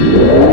Música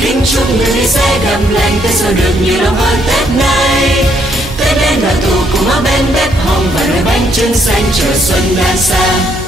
kính chúc người đi xe đầm lành tết rồi được nhiều năm hơn tết nay. Tết đến đoàn tù cùng áo bên bếp hồng và nồi bánh trưng xanh, chờ xuân đang sang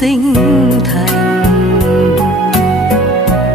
sinh thành.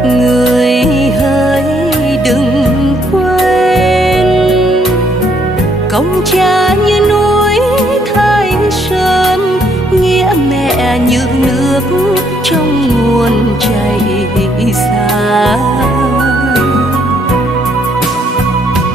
Người hỡi đừng quên. Công cha như núi thái sơn, nghĩa mẹ như nước trong nguồn chảy xa.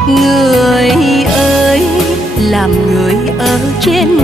Người ơi, làm người ở trên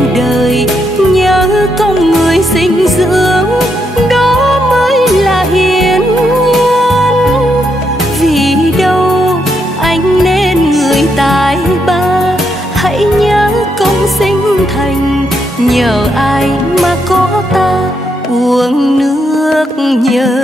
uống nước nhớ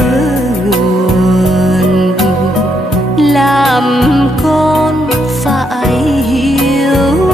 nguồn. Làm con phải hiểu,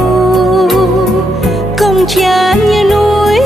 công cha như núi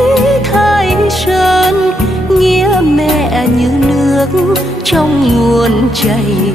thái sơn, nghĩa mẹ như nước trong nguồn chảy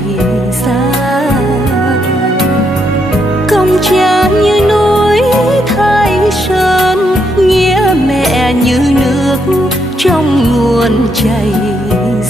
chảy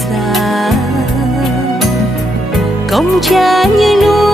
ra. Công cha như núi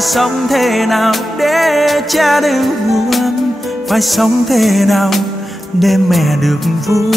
phải sống thế nào để cha được buồn? Phải sống thế nào để mẹ được vui?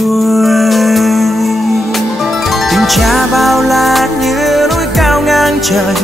Tình cha bao la như núi cao ngang trời,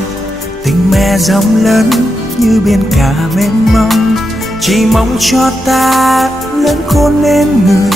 tình mẹ rộng lớn như biển cả mênh mông. Chỉ mong cho ta lớn khôn nên người,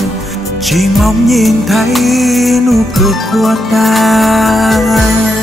chỉ mong nhìn thấy nụ cười của ta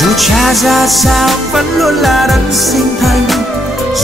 dù cha ra sao vẫn luôn là đấng sinh thành.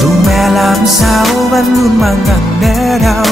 Dù mẹ làm sao vẫn luôn mang nặng đẻ đau.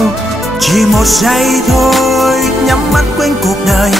Chỉ một giây thôi, nhắm mắt quên cuộc đời.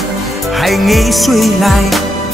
Hãy nghĩ suy lại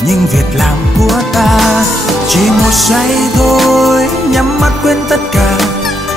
những việc làm của ta. Chỉ một giây thôi, nhắm mắt quên tất cả.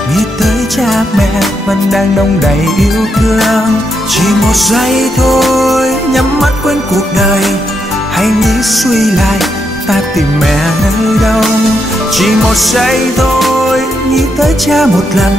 Nghĩ tới cha mẹ vẫn đang đông đầy yêu thương. Chỉ một giây thôi, nhắm mắt quên cuộc đời. Hãy nghĩ suy lại ta tìm mẹ nơi đâu. Chỉ một giây thôi, nghĩ tới cha một lần.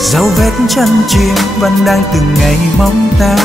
Dấu vết chân chim vẫn đang từng ngày mong ta.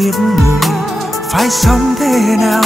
Kiếp người. Phải sống thế nào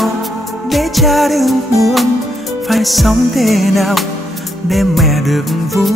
để cha đừng buồn? Phải sống thế nào để mẹ được vui?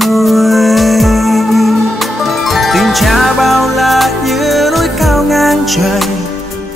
Tình cha bao la như núi cao ngang trời.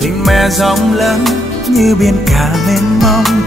Tình mẹ rộng lớn như biển cả mênh mông.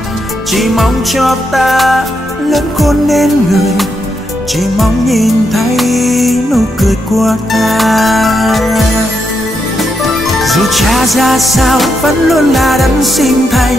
Chỉ mong cho ta lớn khôn nên người. Chỉ mong nhìn thấy nụ cười của ta dù cha ra sao vẫn luôn là đấng sinh thành.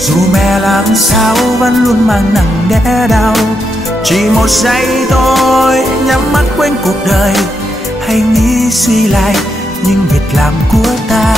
Dù mẹ làm sao vẫn luôn mang nặng đẻ đau. Chỉ một giây thôi, nhắm mắt quên cuộc đời. Hay nghĩ suy lại những việc làm của ta.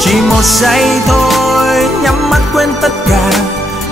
Chỉ một giây thôi, nhắm mắt quên tất cả.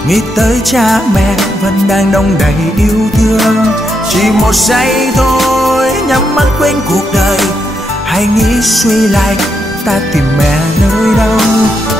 Nghĩ tới cha mẹ vẫn đang đông đầy yêu thương. Chỉ một giây thôi, nhắm mắt quên cuộc đời. Hay nghĩ suy lại ta tìm mẹ nơi đâu?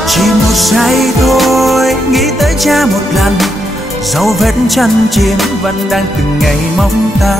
Chỉ một giây thôi, nghĩ tới cha một lần. Dấu vết chân chim vẫn đang từng ngày mong ta.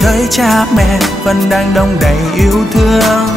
Thấy tới cha mẹ vẫn đang đông đầy yêu thương.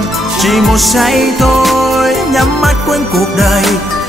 Chỉ một giây thôi, nhắm mắt quên cuộc đời.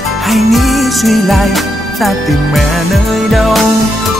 Hay nghĩ suy lại, ta tìm mẹ nơi đâu.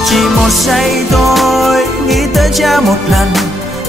Chỉ một giây thôi, nghĩ tới cha một lần.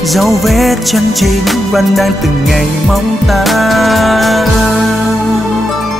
Dấu vết chân chim vẫn đang từng ngày mong ta.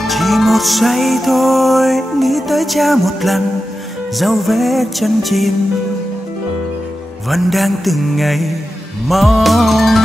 Chỉ một giây thôi, nghĩ tới cha một lần. Dấu vết chân chim vẫn đang từng ngày mong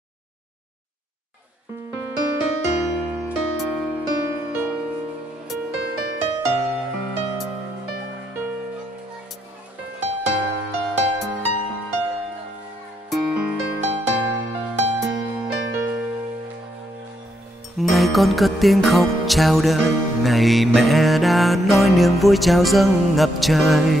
con cất tiếng khóc chào đời. Ngày mẹ đã nói niềm vui chào dâng ngập trời.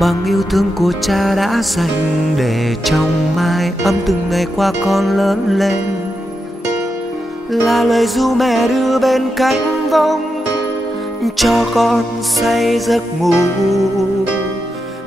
Bằng yêu thương của cha đã dành để trong mai ấm từng ngày qua con lớn lên. Là lời ru mẹ đưa bên cánh vong cho con say giấc ngủ.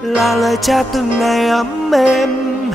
Là lời cha từng ngày ấm êm,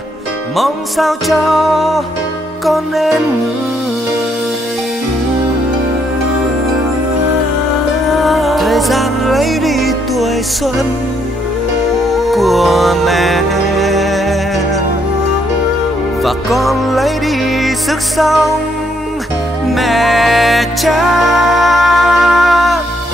mong sao cho con nên người thời gian lấy đi tuổi xuân của mẹ. Và con lấy đi sức sống mẹ cha.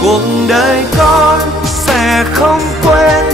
Cuộc đời con sẽ không quên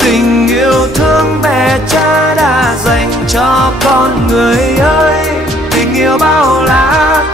tình yêu thương mẹ cha đã dành cho con người ơi. Tình yêu bao la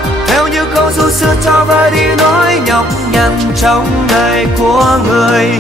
theo xưa cho vơi đi nỗi nhọc nhằn trong đời của người.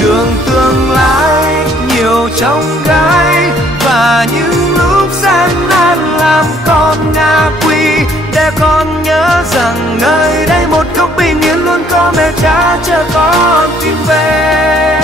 Đường tương lai nhiều trong gai, và những lúc gian nan làm con ngã quỵ để con nhớ rằng nơi đây một góc bình yên luôn có mẹ cha, chờ con tìm về.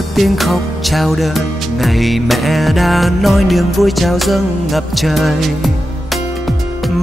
Cất tiếng khóc chào đời ngày mẹ đã nói niềm vui chào dâng ngập trời.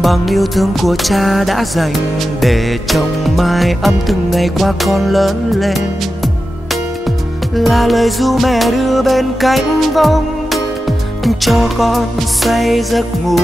Bằng yêu thương của cha đã dành để trồng mai ấm từng ngày qua con lớn lên. Là lời ru mẹ đưa bên cánh vong cho con say giấc ngủ.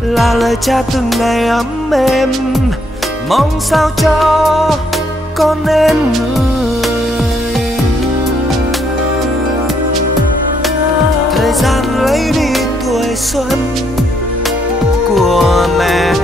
Là lời cha từng ngày ấm êm, mong sao cho con nên người gian lấy đi tuổi xuân của mẹ.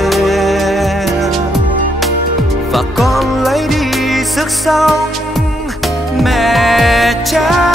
Và con lấy đi sức sống mẹ cha.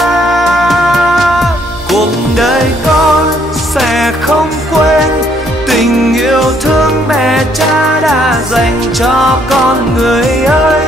Cuộc đời con sẽ không quên tình yêu thương mẹ cha đã dành cho con người ơi.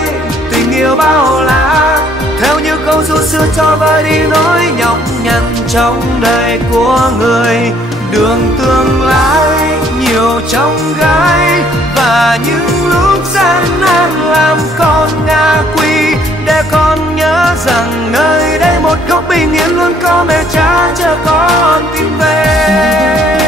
Tình yêu bao la, theo những câu ru xưa cho vơi đi nỗi nhọc nhằn trong đời của người. Đường tương lai nhiều trong gai và những lúc gian nan làm con ngã quỳ để con nhớ rằng nơi đây một góc bình yên luôn có mẹ cha, chờ con tìm về.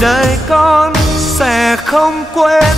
Đời con sẽ không quên.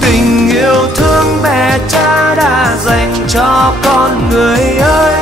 Tình yêu thương mẹ cha đã dành cho con người ơi.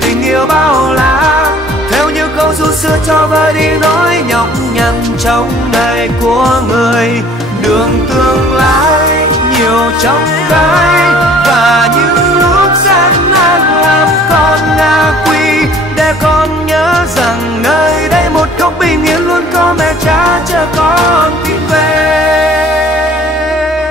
Tình yêu bao la, theo như câu ru xưa cho vơi đi nỗi nhọc nhằn trong đời của người. Đường tương lai nhiều trong gai, và những lúc gian nan làm con ngã quỵ. Để con nhớ rằng nơi đây một góc bình yên luôn có mẹ cha chờ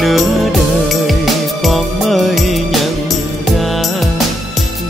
nửa đời con mới nhận ra.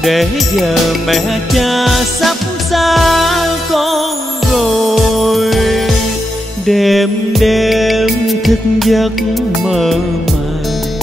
Để giờ mẹ cha sắp xa con rồi, đêm đêm thức giấc mơ màng.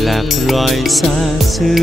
Lạc loài xa xứ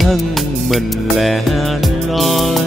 thân mình lẻ loi.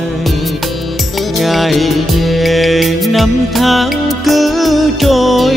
Ngày về năm tháng cứ trôi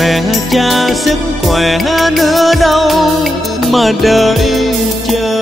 mẹ cha sức khỏe nữa đâu mà đợi chờ.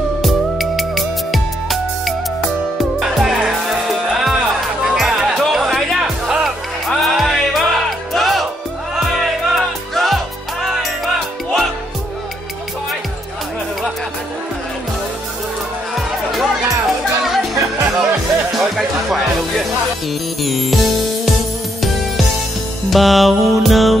Bao năm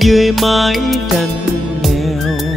dưới mái tranh nghèo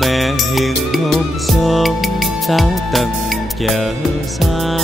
mẹ hiền hôm xóm táo tận chợ xa.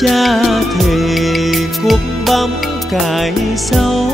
Cha thì cuốc bấm cài sâu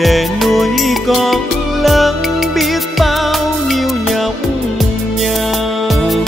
để nuôi con lớn biết bao nhiêu nhọc nhằn.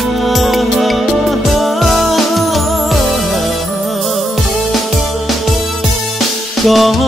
Có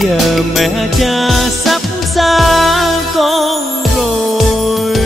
giờ mẹ cha sắp xa con rồi.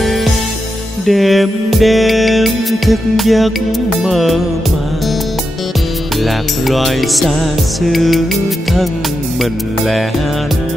Đêm đêm thức giấc mơ màng, lạc loài xa xứ thân mình lẻ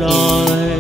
loi.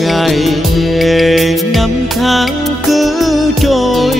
Ngày về năm tháng cứ trôi,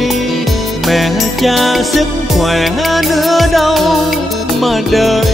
mẹ cha sức khỏe nữa đâu mà đợi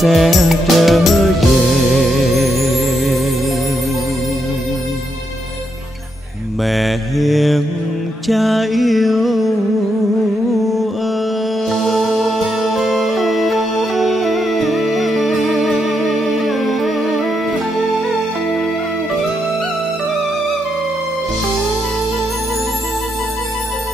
con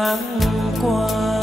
tháng qua.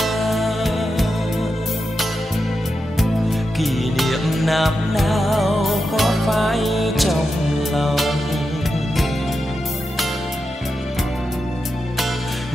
Kỷ niệm năm nào có phai trong lòng?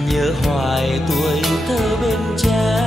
Nhớ hoài tuổi thơ bên cha,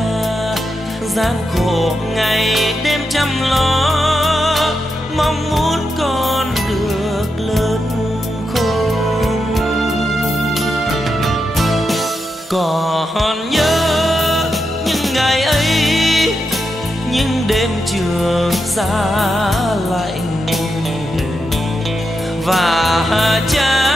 gian khổ ngày đêm chăm lo.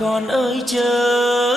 Con ơi chớ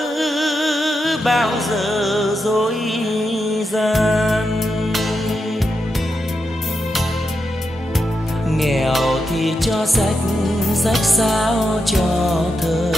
bao giờ dối gian. Nghèo thì cho sách sách sao cho thơ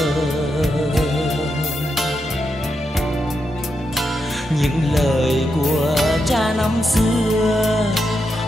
những lời của cha năm xưa,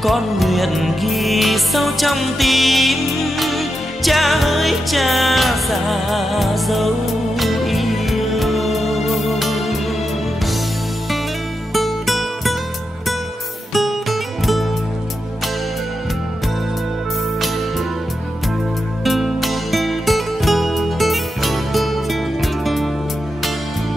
con nguyện ghi sâu trong tim cha ơi cha già dấu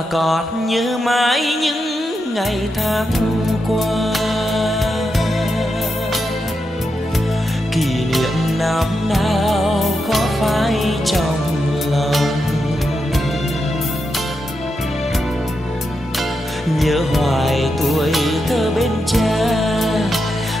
và còn nhớ mãi những ngày tháng qua. Kỷ niệm năm nào có phai trong lòng? Nhớ hoài tuổi thơ bên cha,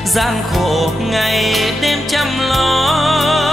gian khổ ngày đêm chăm lo.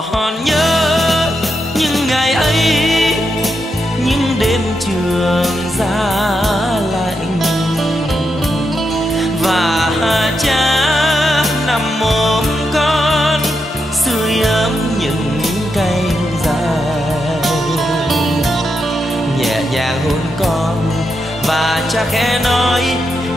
Hòn nhớ những ngày ấy, những đêm trường giá lạnh. Và cha nằm ôm con sưởi ấm những canh dài. Nhẹ nhàng hôn con, và cha khẽ nói,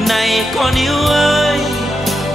này con yêu ơi,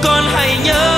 con hãy nhớ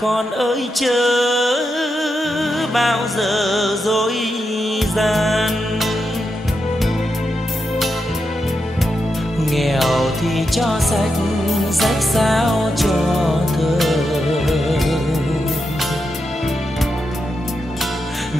con ơi chớ bao giờ dối gian. Nghèo thì cho sách sách sao cho thơ.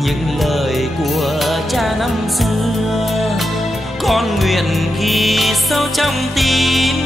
Những lời của cha năm xưa, con nguyện ghi sâu trong tim.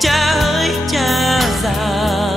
Cha ơi, cha già.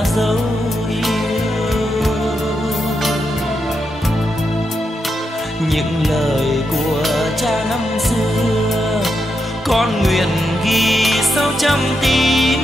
Con nguyện ghi sâu trong tim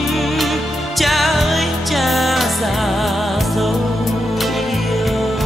cha ơi, cha già dấu yêu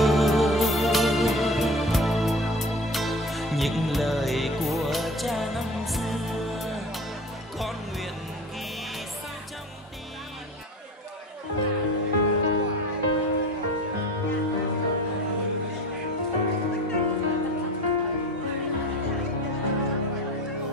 những lời của cha năm xưa, con nguyện ghi sâu trong tim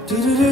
do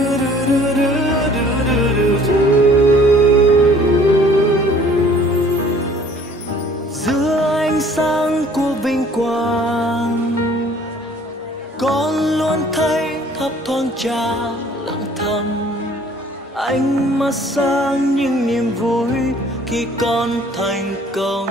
khi con thành công.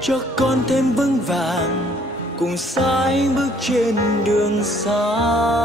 Cho con thêm vững vàng, cùng sải bước trên đường xa.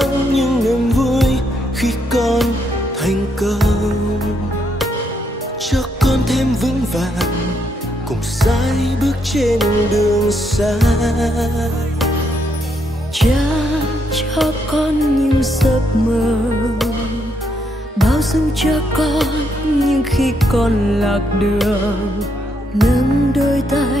Nâng đôi tay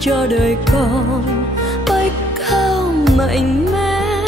cho đời con. Bay cao mạnh mẽ,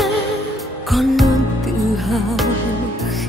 con luôn tự hào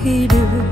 khi được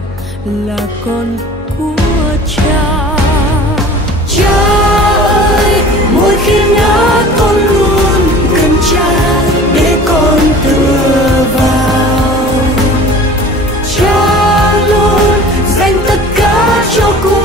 là con của cha. Cha ơi, mỗi khi ngã con luôn cần cha để con tựa vào. Cha luôn dành tất cả cho con.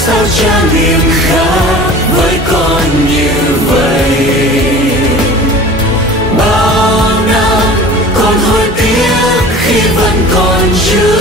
Sao cha nghiêm khác với con như vậy? Bao năm con hối tiếc khi vẫn còn chưa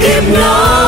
kịp nói.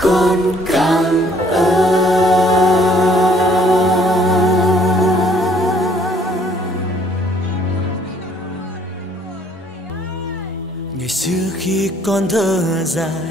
Con cảm ơn. Ngày xưa khi con thơ dài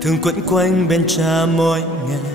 thường quấn quanh bên cha mỗi ngày.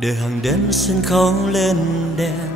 Để hàng đêm sân khấu lên đèn,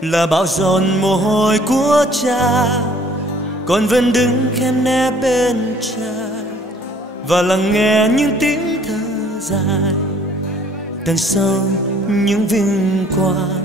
là bão giòn mồ hôi của cha. Con vẫn đứng khen né bên cha, và lắng nghe những tiếng thở dài. Đằng sau những vinh quang,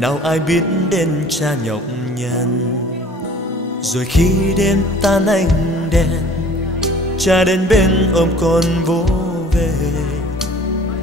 nào ai biết đến cha nhọc nhằn. Rồi khi đêm tan ánh đèn cha đến bên ôm con vỗ về.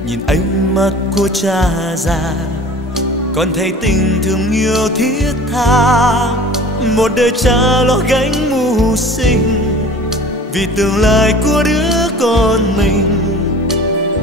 Nhìn ánh mắt của cha già, con thấy tình thương yêu thiết tha. Một đời cha lo gánh mưu sinh, vì tương lai của đứa con mình.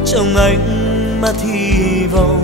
Trong ánh mắt hy vọng,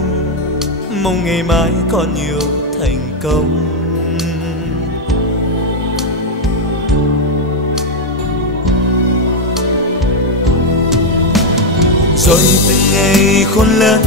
mong ngày mai con nhiều thành công. Rồi từng ngày khôn lớn,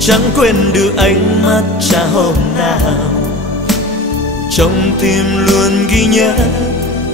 chẳng quên được ánh mắt cha hôm nào. Trong tim luôn ghi nhớ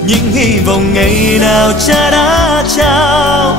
những hy vọng ngày nào cha đã trao.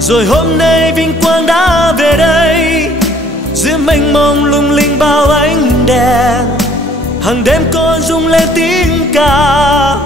Rồi hôm nay vinh quang đã về đây, giữa mênh mông lung linh bao ánh đèn. Hàng đêm con rung lên tiếng ca,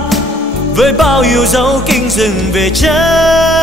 với bao yêu dấu kinh rừng về cha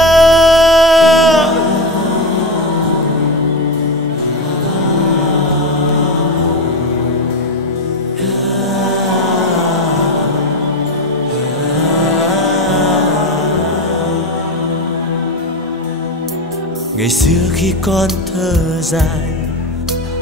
ngày xưa khi con thơ dài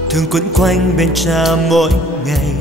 thường quấn quanh bên cha mỗi ngày.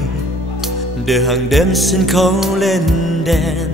Để hàng đêm sân khấu lên đèn,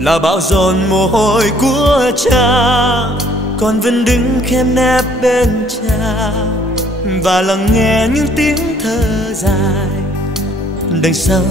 là bão dồn mồ hôi của cha. Con vẫn đứng khem nép bên cha, và lắng nghe những tiếng thơ dài. Đằng sau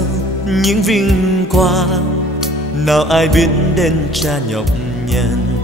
những vinh quang, nào ai biết đến cha nhọc nhằn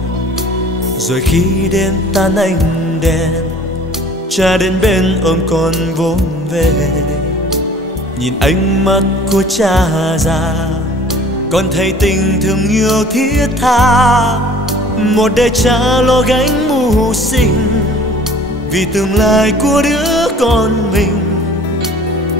rồi khi đêm tan ánh đèn, cha đến bên ôm con vốn về. Nhìn ánh mắt của cha già, con thấy tình thương yêu thiết tha. Một đời cha lo gánh mưu sinh, vì tương lai của đứa con mình.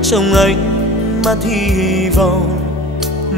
Trong ánh mắt hy vọng,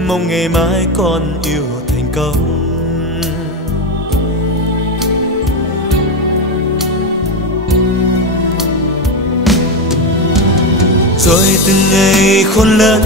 mong ngày mai con yêu thành công. Rồi từng ngày khôn lớn,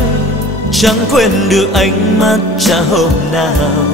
chẳng quên được ánh mắt cha hôm nào.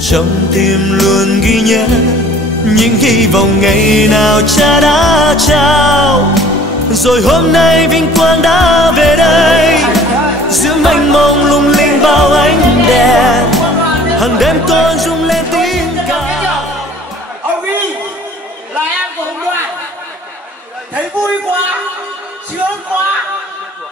Trong tim luôn ghi nhớ những hy vọng ngày nào cha đã trao. Rồi hôm nay vinh quang đã về đây, giữa mênh mông lung linh bao ánh đèn. Hàng đêm con rung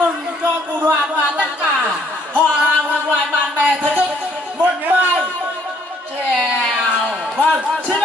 mừng cho cụ đoàn và tất cả họ hàng và ngoài bạn bè thân thích. Một bài. Chèo. Vâng xin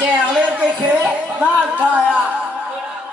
chèo lên cây khế. Vâng trời ạ.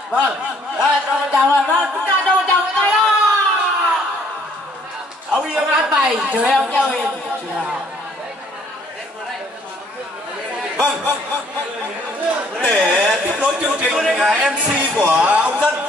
Vâng đây cho một chào vâng vâng chúng ta cho một chào người ta đó ông yêu hát bài chửi ông cho hiền Vâng, vâng, vâng. Để tiếp nối chương trình à, MC của ông Dân.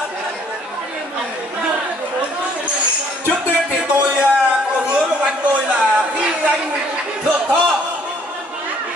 Anh thượng thọ.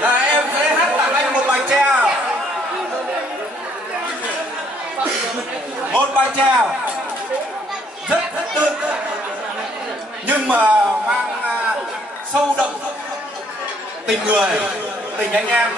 Là em sẽ hát tặng anh một bài trèo. Một bài trèo rất rất đơn nhưng mà mang à, sâu đậm tình người, tình anh em.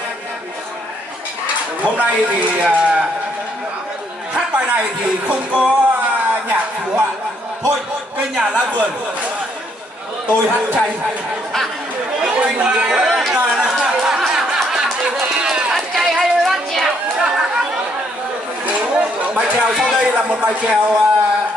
Hôm nay thì à, hát bài này thì không có à, nhạc thủ họa. Thôi, cây nhà lá vườn tôi hát chay. Hát chay hay hát chèo bài trèo sau đây là một bài trèo à,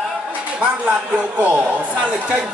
mang làn điệu cổ xa lịch tranh.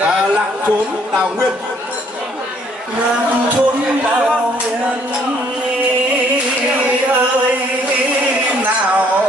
À, lặng trốn đào nguyên. Nam chốn đào nguyên ơi nào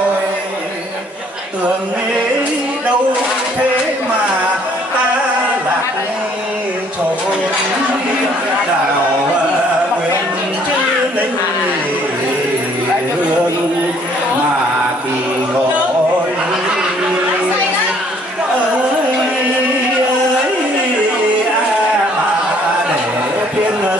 tưởng ấy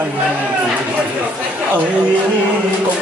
xanh ơi cũng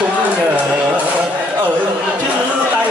cũng nhờ ơn chữ tay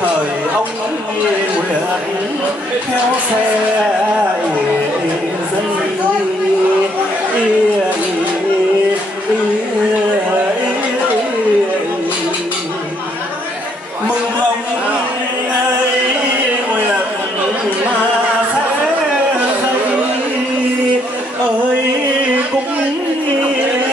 thời ông nguyện theo xe dân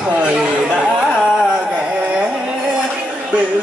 thời đã ghé bên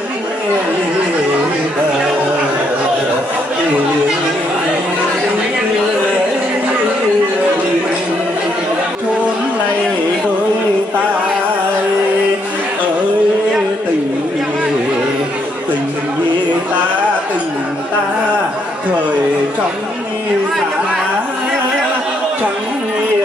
bờ chốn này tôi ta ơi tình tình ta tình ta thời trong giá trắng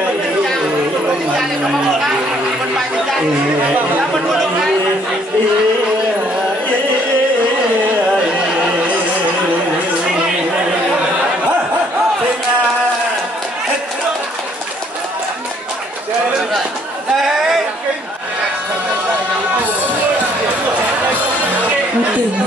Ê, tình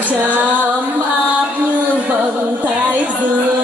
cha ấm áp như vầng thái dương.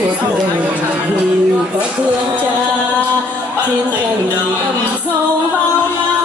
Suốt đời vì có thương cha xin dành âm sâu bao la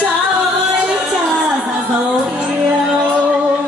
cha ơi, cha già dấu yêu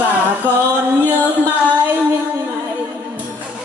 và con nhớ mãi những ngày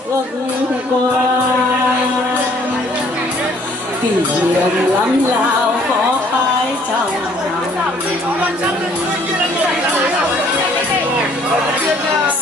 ước qua. Kỷ niệm lắm lao có ai trong lòng?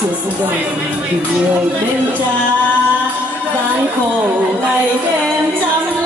Suốt đời vì người bên cha gian khổ ngày đêm chăm lo.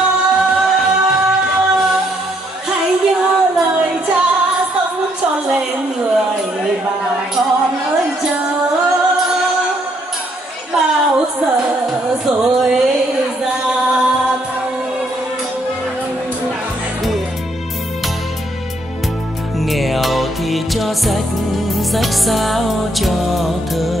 Sách sao cho thơ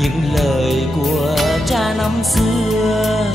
những lời của cha năm xưa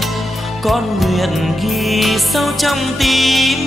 con nguyện ghi sâu trong tim.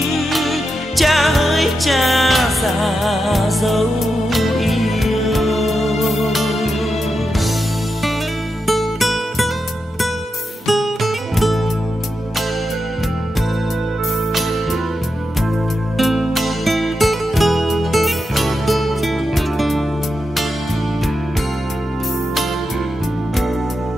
Cha ơi, cha già dấu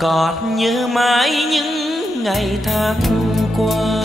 còn nhớ mãi những ngày tháng qua.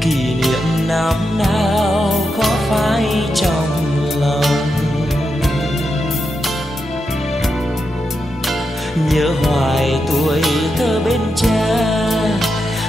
Kỷ niệm năm nào có phai trong lòng? Nhớ hoài tuổi thơ bên cha,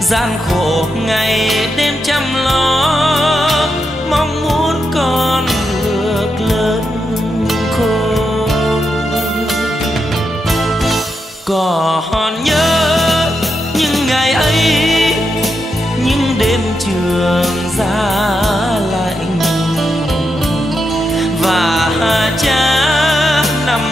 gian khổ ngày đêm chăm lo.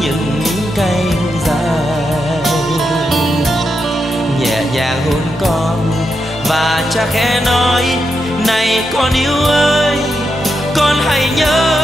Những cây dài. Nhẹ nhàng hôn con và cha khẽ nói, này con yêu ơi, con hãy nhớ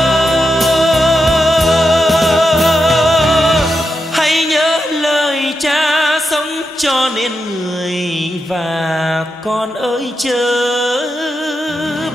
hãy nhớ lời cha sống cho nên người và con ơi, chớ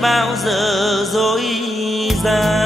bao giờ dối gian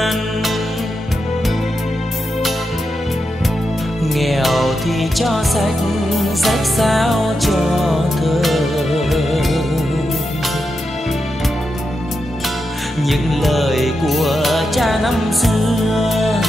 thì cho sách sách sao cho thơ. Những lời của cha năm xưa,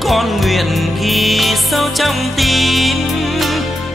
con nguyện ghi sâu trong tim.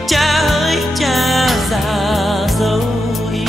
Cha ơi, cha già dấu yêu.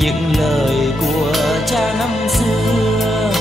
Những lời của cha năm xưa,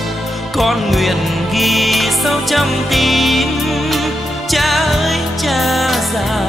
con nguyện sau sâu trong tim cha ơi cha già.